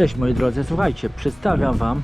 Cześć moi drodzy, słuchajcie, przedstawiam Wam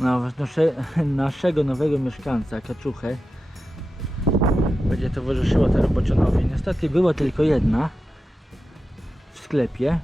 na- nasze, naszego nowego mieszkańca, kaczuchę. Będzie towarzyszyła ta robocionowi. Niestety była tylko jedna w sklepie.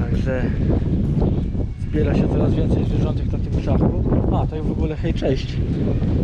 Także zbiera się coraz więcej zwierzątek na tym szachu. A, to w ogóle hej, cześć.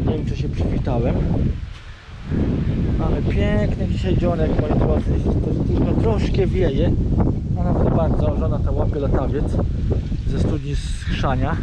Nie wiem czy się przywitałem. Mamy piękny dzisiaj dzionek, moi drodzy. Tylko troszkę wieje. A nawet bardzo, żona ta łapie latawiec ze studni z chrzania.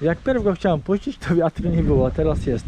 Jak pierw go chciałem puścić, to wiatru nie było, a teraz jest.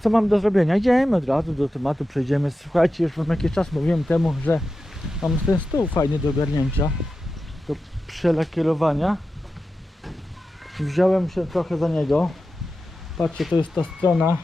Co mam do zrobienia? Idziemy od razu do tematu, przejdziemy. Słuchajcie, już wam jakiś czas mówiłem temu, że mam ten stół fajny do ogarnięcia, do przelakierowania. Wziąłem się trochę za niego. Patrzcie, to jest ta strona.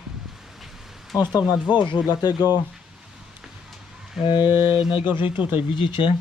On stał na dworzu, dlatego e, najgorzej tutaj, widzicie?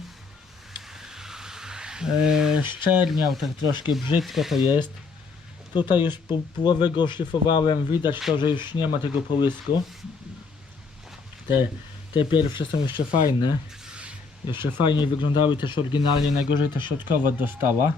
E, szczerniał tak troszkę brzydko to jest. Tutaj już po połowę go szlifowałem, widać to, że już nie ma tego połysku. Te, te pierwsze są jeszcze fajne. Jeszcze fajniej wyglądały też oryginalnie, najgorzej ta środkowa dostała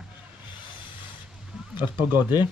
od pogody.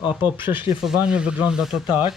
A po przeszlifowaniu wygląda to tak.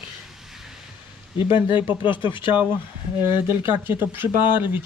I będę po prostu chciał e, delikatnie to przybarwić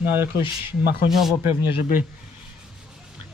na jakoś mahoniowo pewnie, żeby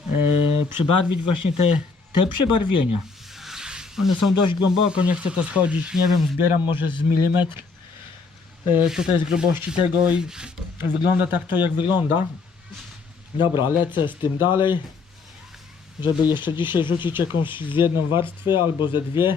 e, przybarwić właśnie te, te przebarwienia. One są dość głęboko, nie chcę to schodzić, nie wiem, zbieram może z milimetr e, tutaj z grubości tego i wygląda tak to jak wygląda. Dobra, lecę z tym dalej, żeby jeszcze dzisiaj rzucić jakąś z jedną warstwę albo ze dwie.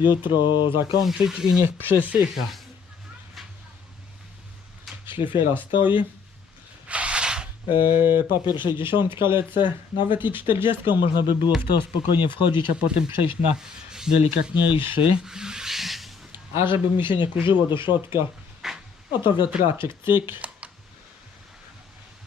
Jutro zakończyć i niech przesycha. Szlifiera stoi. E, papier 60 lecę. Nawet i 40 można by było w to spokojnie wchodzić, a potem przejść na delikatniejszy. A żeby mi się nie kurzyło do środka, no to wiatraczek cyk.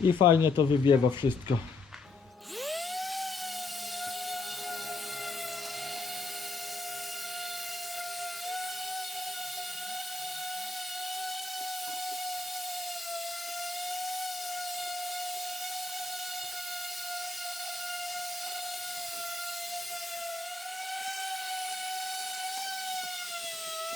I fajnie to wybiewa wszystko.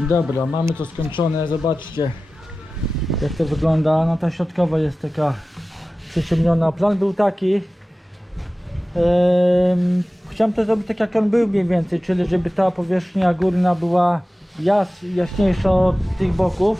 Dobra, mamy to skończone. Zobaczcie jak to wygląda. No ta środkowa jest taka przyciemniona. Plan był taki. em, chciałem to zrobić tak jak on był mniej więcej, czyli żeby ta powierzchnia górna była jas, jaśniejsza od tych boków.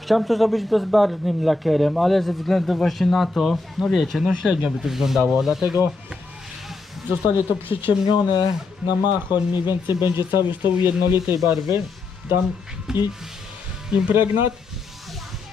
Chciałem to zrobić bezbarwnym lakierem, ale ze względu właśnie na to, no wiecie, no średnio by to wyglądało, dlatego zostanie to przyciemnione na machoń, mniej więcej będzie cały stół jednolitej barwy. Dam i impregnat,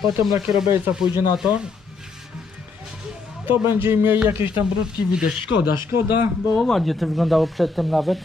potem lakierobejca pójdzie na to. To będzie mieli jakieś tam brudki widać. Szkoda, szkoda, bo ładnie to wyglądało przedtem nawet.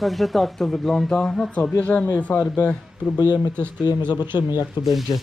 Także tak to wygląda. No co, bierzemy farbę, próbujemy, testujemy, zobaczymy jak to będzie.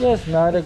Jest w miarę.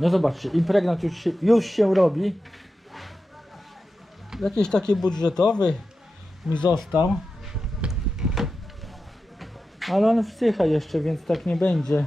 No zobaczcie, impregnat już się, już się robi. Jakiś taki budżetowy mi został. Ale on wsycha jeszcze, więc tak nie będzie.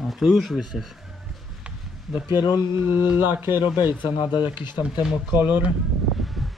A tu już wysych. Dopiero lakierobejca nada jakiś tam temu kolor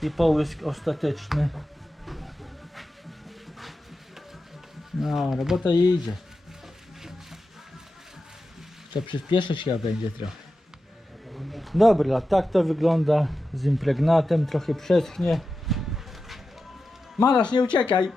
i połysk ostateczny. No, robota idzie. Trzeba przyspieszyć chyba będzie trochę. Dobra, tak to wygląda z impregnatem, trochę przeschnie. Malarz, nie uciekaj!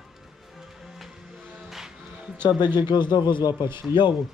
Trzeba będzie go znowu złapać. Jo!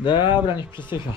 Dobra, niech przesycha.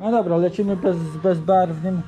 No dobra, lecimy bez, bezbarwnym.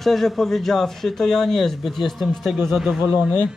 Szczerze powiedziawszy, to ja niezbyt jestem z tego zadowolony,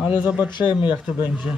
ale zobaczymy jak to będzie.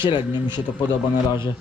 Średnio mi się to podoba na razie.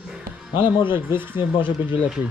Ale może jak wyschnie, może będzie lepiej.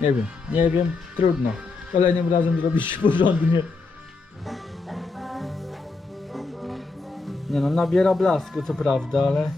Nie wiem, nie wiem, trudno. Kolejnym razem zrobić porządnie. Nie no, nabiera blasku co prawda, ale...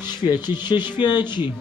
Świecić się świeci.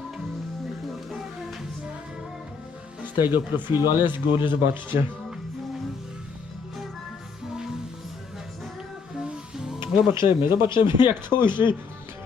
Z tego profilu, ale z góry zobaczcie. Zobaczymy, zobaczymy jak to ujrzy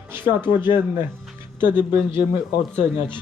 światło dzienne. Wtedy będziemy oceniać.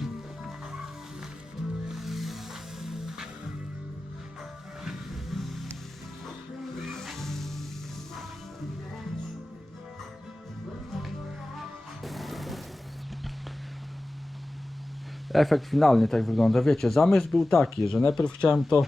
Efekt finalny tak wygląda. Wiecie, zamysł był taki, że najpierw chciałem to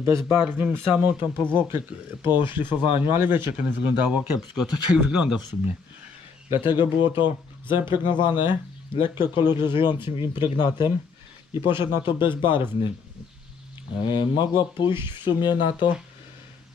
bezbarwnym samą tą powłokę po szlifowaniu, ale wiecie jak ono wyglądało kiepsko, tak jak wygląda w sumie. Dlatego było to zaimpregnowane lekko koloryzującym impregnatem i poszedł na to bezbarwny. E, mogło pójść w sumie na to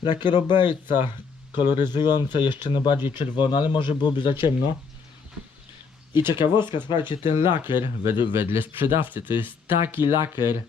lakierobejca koloryzujące jeszcze na bardziej czerwono, ale może byłoby za ciemno. I ciekawostka, słuchajcie, ten lakier wedle, wedle sprzedawcy to jest taki lakier,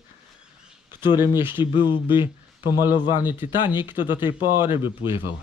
którym jeśli byłby pomalowany Titanic, to do tej pory by pływał.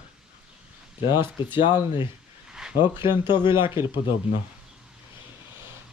Teraz specjalny okrętowy lakier podobno.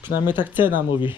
Przynajmniej tak cena mówi.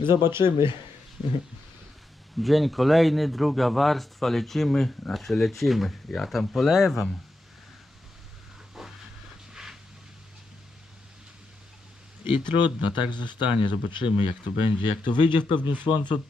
Zobaczymy. Dzień kolejny, druga warstwa, lecimy, znaczy lecimy. Ja tam polewam. I trudno, tak zostanie. Zobaczymy jak to będzie. Jak to wyjdzie w pewnym słońcu,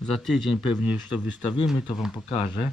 za tydzień pewnie już to wystawimy, to Wam pokażę.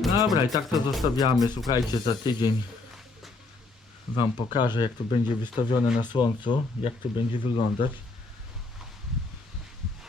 Dobra, i tak to zostawiamy. Słuchajcie, za tydzień Wam pokażę, jak to będzie wystawione na słońcu, jak to będzie wyglądać.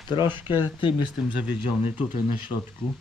Troszkę tym jestem zawiedziony, tutaj na środku.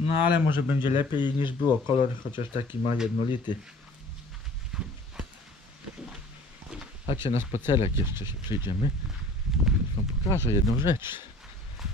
No ale może będzie lepiej niż było. Kolor chociaż taki ma jednolity. Chodźcie na spacerek jeszcze się przejdziemy. Wam pokażę jedną rzecz.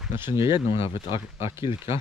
Znaczy nie jedną nawet, a, a kilka.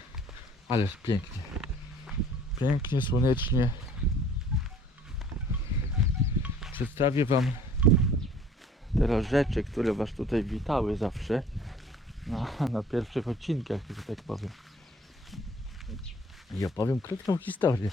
Ależ pięknie. Pięknie, słonecznie. Przedstawię Wam teraz rzeczy, które Was tutaj witały zawsze na, na pierwszych odcinkach, że tak powiem. I opowiem krótką historię.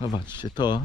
Zobaczcie, to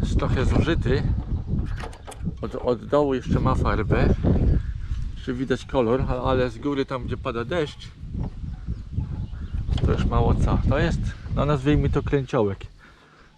jest trochę zużyty. Od, od dołu jeszcze ma farbę. Czy widać kolor, ale z góry tam gdzie pada deszcz to już mało co. To jest, no nazwijmy to kręciołek.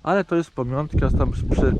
Ale to jest pamiątka tam sprzed,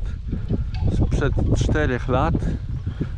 sprzed 4 lat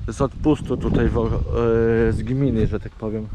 z odpustu tutaj wo- e, z gminy, że tak powiem.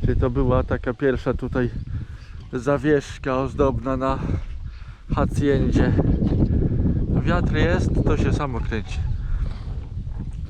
Czyli to była taka pierwsza tutaj zawieszka ozdobna na hacjendzie. Wiatr jest, to się samo kręci.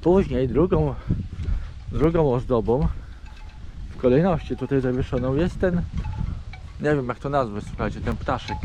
Później drugą, drugą ozdobą w kolejności tutaj zawieszoną jest ten, nie wiem jak to nazwać, słuchajcie, ten ptaszek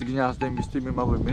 z gniazdem i z tymi małymi.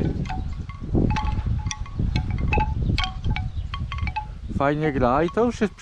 Fajnie gra i to już jest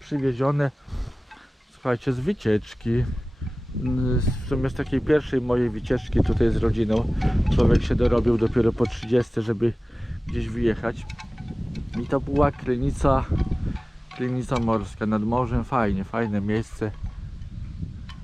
przywiezione, słuchajcie, z wycieczki. Mm, W sumie z takiej pierwszej mojej wycieczki tutaj z rodziną. Człowiek się dorobił dopiero po 30, żeby gdzieś wyjechać. I to była Krynica, Krynica Morska nad morzem. Fajnie, fajne miejsce.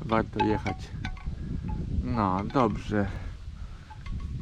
Warto jechać. No, dobrze.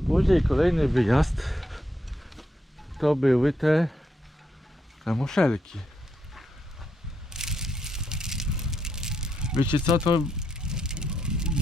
Później kolejny wyjazd to były te, te muszelki. Wiecie co, to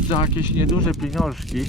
za jakieś nieduże pieniążki,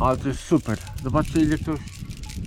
ale to jest super. Zobaczcie ile ktoś,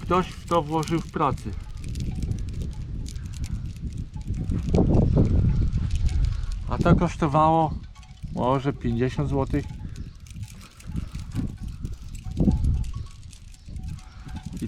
ktoś w to włożył w pracy. A to kosztowało może 50 zł.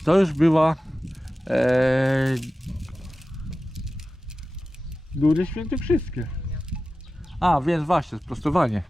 To już była e, Góry Świętokrzyskie. A, więc właśnie, sprostowanie.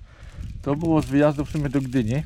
To było z wyjazdu w sumie do Gdyni.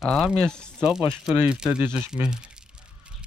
A miejscowość, w której wtedy żeśmy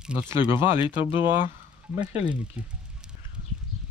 noclegowali, to była Mechelinki.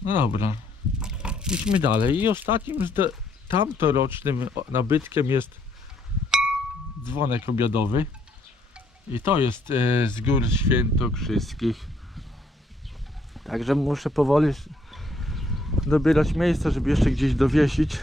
No dobra. Idźmy dalej. I ostatnim tamtorocznym nabytkiem jest dzwonek obiadowy. I to jest e, z gór świętokrzyskich. Także muszę powoli dobierać miejsce, żeby jeszcze gdzieś dowiesić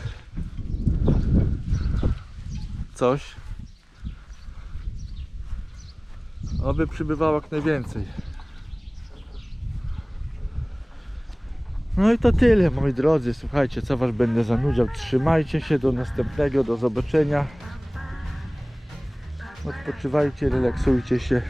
coś. Oby przybywało jak najwięcej. No i to tyle moi drodzy. Słuchajcie, co was będę zanudział. Trzymajcie się do następnego, do zobaczenia. Odpoczywajcie, relaksujcie się.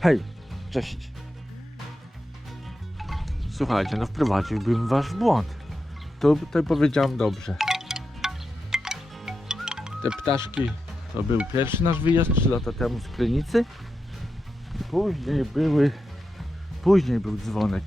Hej, cześć. Słuchajcie, no wprowadziłbym was w błąd. To tutaj powiedziałem dobrze. Te ptaszki to był pierwszy nasz wyjazd 3 lata temu z Krynicy. Później były, później był dzwonek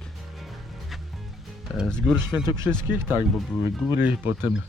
e, z gór świętokrzyskich, tak, bo były góry, potem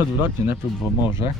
odwrotnie, najpierw było morze,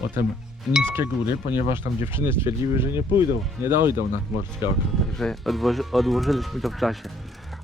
potem niskie góry, ponieważ tam dziewczyny stwierdziły, że nie pójdą, nie dojdą nad morskie okno, także odłoży, odłożyliśmy to w czasie.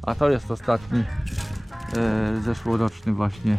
A to jest ostatni e, zeszłoroczny właśnie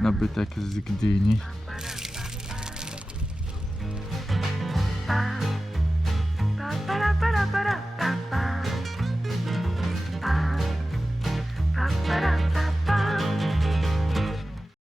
nabytek z Gdyni.